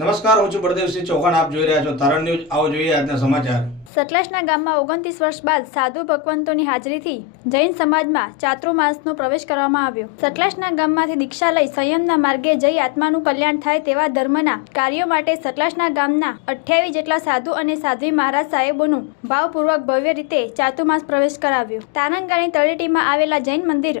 નમસ્કાર, હું છું પ્રદેવસિંહ ચૌહાણ. આપ જોઈ રહ્યા છો તારણ ન્યૂઝ. આવો જોઈએ આજના સમાચાર. સતલાસના ગામમાં ઓગણત્રીસ વર્ષ બાદ સાધુ ભગવંતોની હાજરીથી જૈન સમાજમાં ચાતુર્માસનો પ્રવેશ કરવામાં આવ્યો. સતલાસના ગામમાંથી દીક્ષા લઈ સંયમના માર્ગે જઈ આત્માનું કલ્યાણ થાય તેવા ધર્મના કાર્યો માટે સતલાસના ગામના અઠ્યાવીસ જેટલા સાધુ અને સાધ્વી મહારાજ સાહેબોનું ભાવપૂર્વક ભવ્ય રીતે ચાતુર્માસ પ્રવેશ કરાવ્યો. તારંગાની તળેટીમાં આવેલા જૈન મંદિર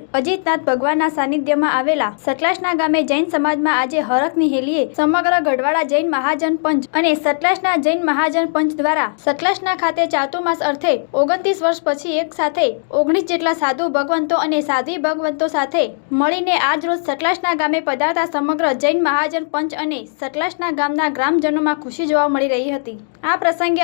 અજીતનાથ ભગવાનના સાનિધ્યમાં આવેલા સતલાસના ગામે જૈન સમાજમાં આજે હરખની હેલીએ સમગ્ર ગઢવાડા જૈન મહાજન પંચ અને સતલાસના જૈન મહાજન પંચ દ્વારા સતલાસના ખાતે ચાતુર્માસ અર્થે ઓગણત્રીસ વર્ષ પછી એક સાથે ઓગણીસ જેટલા સાધુ ભગવંતો અને સાધ્વી ભગવંતો સાથે મળીને આજ રોજ સતલાસના ગામે પધારતા સમગ્ર જૈન મહાજન પંચ અને સતલાસના ગામના ગ્રામજનોમાં ખુશી જોવા મળી રહી હતી. આ પ્રસંગે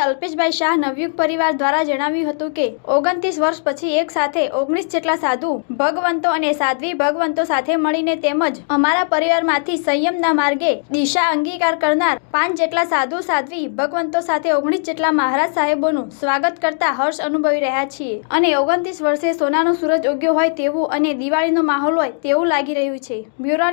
અલ્પેશભાઈ શાહ નવયુગ પરિવાર દ્વારા જણાવ્યું હતું કે, ઓગણત્રીસ વર્ષ પછી એક સાથે ઓગણીસ જેટલા સાધુ, ભગવંતો અને સાધ્વી ભગવંતો સાથે મળીને તેમજ અમારા પરિવારમાંથી સંયમના માર્ગે દિશા અંગીકાર કરનાર પાંચ જેટલા સાધુ, સાધ્વી, ભગવંતો સાથે ઓગણીસ જેટલા મહારાજ સાહેબોનું સ્વાગત કરતા હર્ષ અનુભવી રહ્યા છીએ. અને ઓગણત્રીસ વર્ષે સોનાનો સૂરજ ઉગ્યો હોય તેવું અને દિવાળીનો માહોલ હોય તેવું લાગી રહ્યું છે. બ્યુરો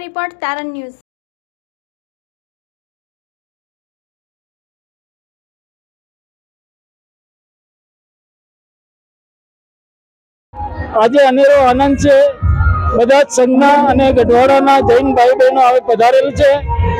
રિપોર્ટ તારણ ન્યૂઝ. આજે અનેરો આનંદ છે. બધા જ સંઘના અને ગઢવાડાના જૈન ભાઈ બહેનો હવે પધારેલ છે.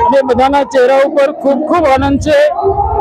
અને બધાના ચહેરા ઉપર ખૂબ ખૂબ આનંદ છે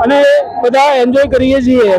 અને બધા એન્જોય કરીએ છીએ.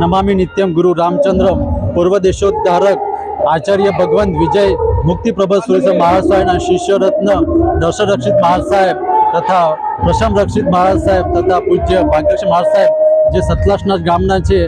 નમામિ નિત્યમ ગુરુ રામચંદ્ર, પૂર્વ દેશોદ્ધારક, આચાર્ય ભગવંત વિજય મુક્તિ પ્રભા સુરેશ મહારાજ સાહેબના શિષ્ય રત્ન દર્શન રક્ષિત મહારાજ સાહેબ તથા પ્રશમ રક્ષિત મહારાજ સાહેબ તથા પૂજ્ય ભાગ્યક્ષ મહારાજ સાહેબ જે સતલાસના ગામના છે,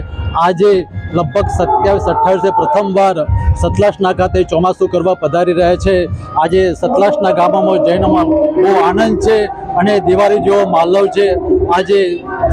આજે લગભગ સત્યાવીસ અઠ્ઠાવીસે પ્રથમવાર સતલાસના ખાતે ચોમાસું કરવા પધારી રહ્યા છે. આજે સતલાસના ગામોમાં જૈનમાં બહુ આનંદ છે અને દિવાળી જેવો માલવ છે. આજે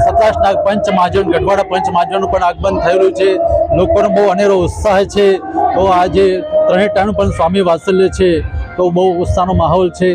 સતલાસના પંચ મહાજન ગઢવાડા પંચ મહાજનનું પણ આગમન થયેલું છે. લોકોનો બહુ અનેરો ઉત્સાહ છે. તો આજે ત્રણેય ટાણું પણ સ્વામી વાત્સલ્ય છે. તો બહુ ઉત્સાહનો માહોલ છે.